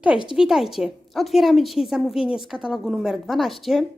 Cześć, witajcie. Otwieramy dzisiaj zamówienie z katalogu numer 12.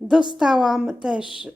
Dostałam też yy,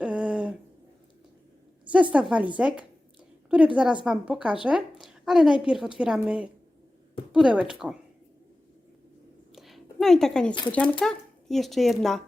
zestaw walizek, który zaraz Wam pokażę, ale najpierw otwieramy pudełeczko. No i taka niespodzianka. Jeszcze jedna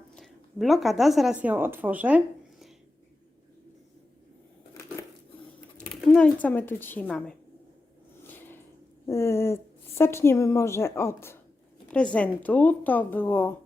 blokada, zaraz ją otworzę. No i co my tu dzisiaj mamy? Yy, Zaczniemy może od prezentu. To było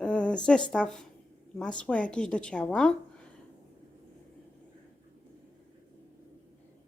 yy, zestaw masło jakieś do ciała.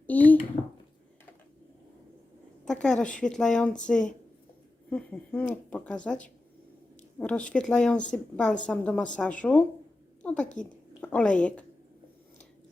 I taka rozświetlający jak pokazać? Rozświetlający balsam do masażu. No taki olejek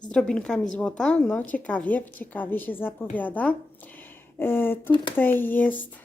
z drobinkami złota. No ciekawie, ciekawie się zapowiada. E, tutaj jest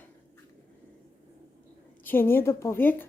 cienie do powiek.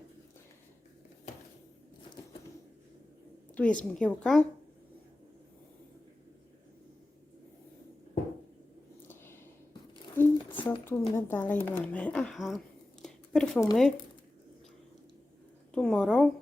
Tu jest mgiełka. I co tu my dalej mamy? Aha, perfumy. Tomorrow.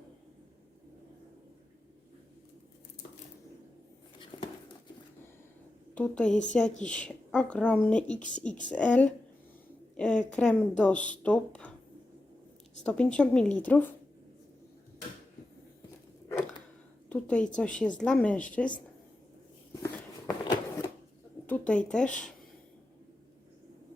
Tutaj jest jakiś ogromny XXL e, krem do stóp 150 ml. Tutaj coś jest dla mężczyzn. Tutaj też.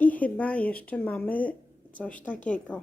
I chyba jeszcze mamy coś takiego.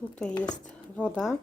Tutaj jest woda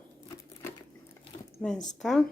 męska.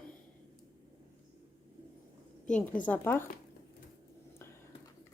Piękny zapach.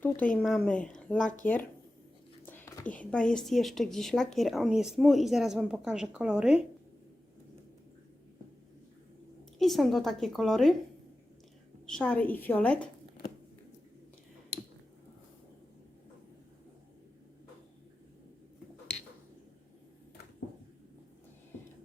Tutaj mamy lakier. I chyba jest jeszcze gdzieś lakier. On jest mój i zaraz Wam pokażę kolory. I są to takie kolory. Szary i fiolet.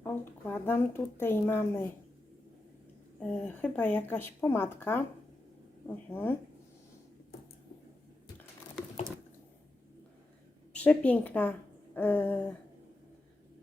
Odkładam. Tutaj mamy e, chyba jakaś pomadka. Mhm. Przepiękna e,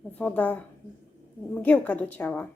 woda, mgiełka do ciała.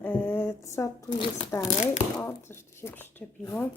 E, co tu jest dalej? O, coś tu się przyczepiło.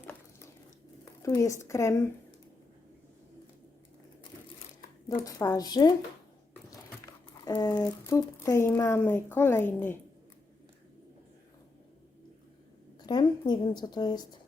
Tu jest krem do twarzy. E, tutaj mamy kolejny krem. Nie wiem co to jest.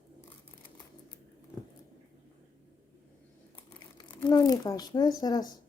No nieważne, zaraz.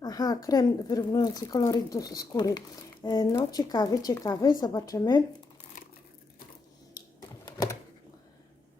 Aha, krem wyrównujący kolory do skóry. E, no ciekawy, ciekawy, zobaczymy.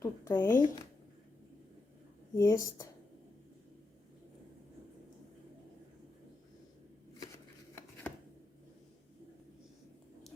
Tutaj jest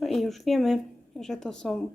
No i już wiemy, że to są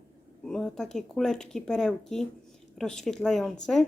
e, takie kuleczki, perełki rozświetlające.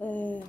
E,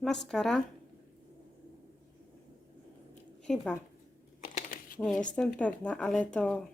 Maskara. Chyba. Nie jestem pewna, ale to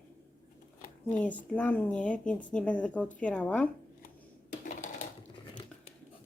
nie jest dla mnie, więc nie będę go otwierała.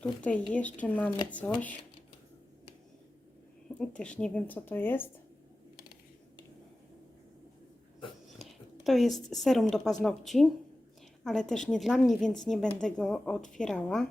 Tutaj jeszcze mamy coś. Też nie wiem, co to jest. To jest serum do paznokci, ale też nie dla mnie, więc nie będę go otwierała.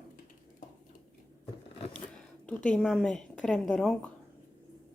Tutaj mamy krem do rąk,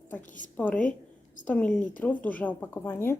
taki spory, 100 ml, duże opakowanie.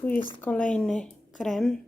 Tu jest kolejny krem.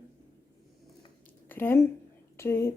Krem czy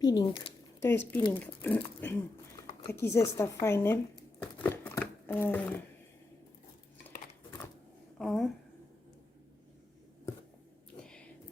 peeling. To jest peeling. Taki zestaw fajny. E, o.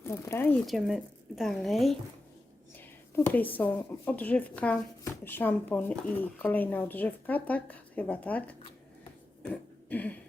Dobra, jedziemy dalej. Tutaj są odżywka, szampon i kolejna odżywka, tak? Chyba tak.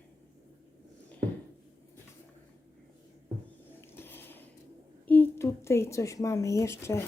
I tutaj coś mamy jeszcze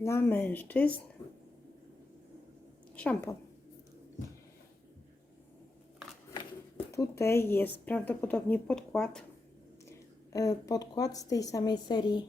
dla mężczyzn. Szampon. Tutaj jest prawdopodobnie podkład. e, Podkład z tej samej serii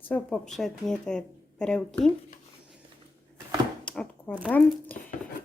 co poprzednie te perełki. Odkładam.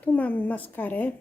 Tu mamy maskarę.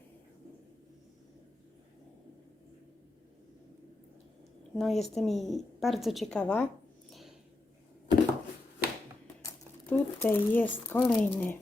No, jestem jej bardzo ciekawa. Tutaj jest kolejny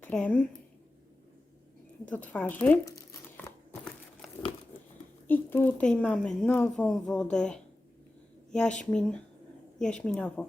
krem do twarzy. I tutaj mamy nową wodę jaśmin, jaśminową.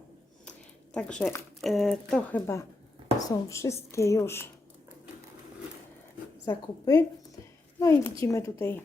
Także e, to chyba są wszystkie już zakupy. No i widzimy tutaj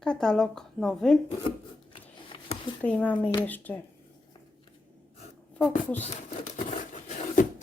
katalog nowy. Tutaj mamy jeszcze fokus.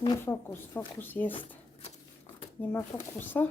Nie fokus, fokus jest. Nie ma fokusa,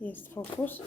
jest fokus.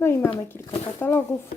No i mamy kilka katalogów,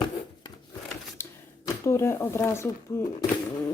które od razu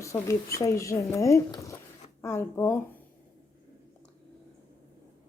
sobie przejrzymy. Albo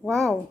wow,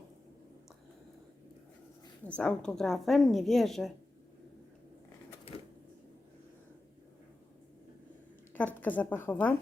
z autografem, nie wierzę. Kartka zapachowa.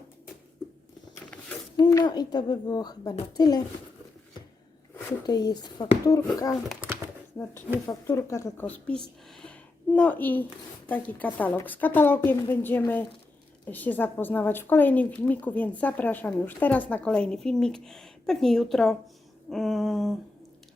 No i to by było chyba na tyle. Tutaj jest fakturka, znaczy nie fakturka, tylko spis. No i taki katalog. Z katalogiem będziemy się zapoznawać w kolejnym filmiku, więc zapraszam już teraz na kolejny filmik. Pewnie jutro. Mm,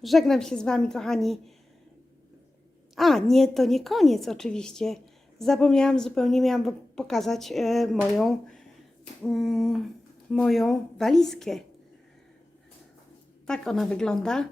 Żegnam się z Wami, kochani. A, nie, to nie koniec oczywiście. Zapomniałam zupełnie, miałam pokazać e, moją, mm, moją walizkę. Tak ona wygląda.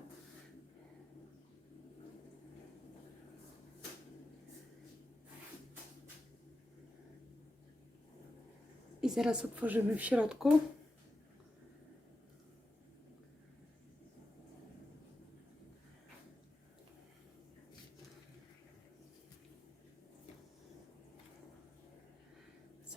I zaraz otworzymy w środku.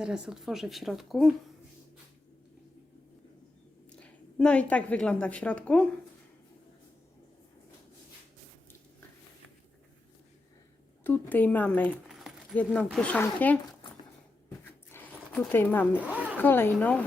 Zaraz otworzę w środku. No i tak wygląda w środku. Tutaj mamy jedną kieszonkę. Tutaj mamy kolejną.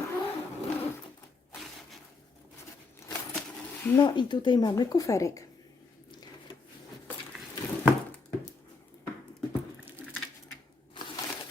No i tutaj mamy kuferek.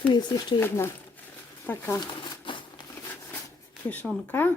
Tu jest jeszcze jedna taka kieszonka.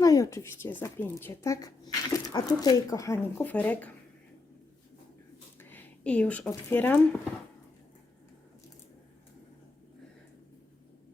No i oczywiście zapięcie, tak? A tutaj, kochani, kuferek. I już otwieram.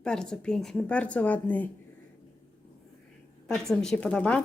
Bardzo piękny, bardzo ładny. Bardzo mi się podoba.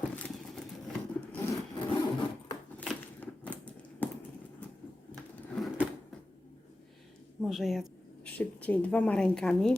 Może ja szybciej dwoma rękami.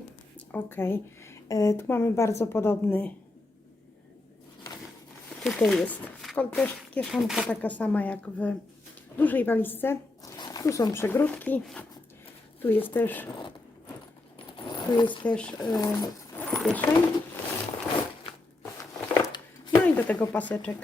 Ok. E, tu mamy bardzo podobny. Tutaj jest też kieszonka taka sama jak w dużej walizce. Tu są przegródki. Tu jest też tu jest też e, kieszeń. No i do tego paseczek.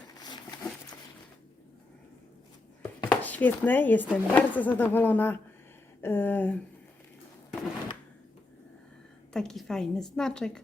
Świetne, jestem bardzo zadowolona. E, taki fajny znaczek.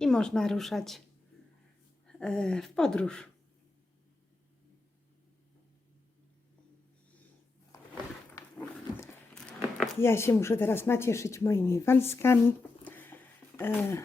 I można ruszać e, w podróż. Ja się muszę teraz nacieszyć moimi walizkami e,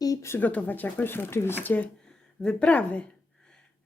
i przygotować jakoś oczywiście wyprawy.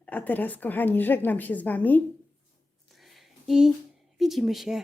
A teraz, kochani, żegnam się z Wami i widzimy się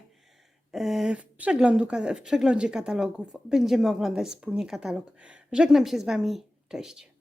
e, w, przeglądu, w przeglądzie katalogów. Będziemy oglądać wspólnie katalog. Żegnam się z Wami. Cześć.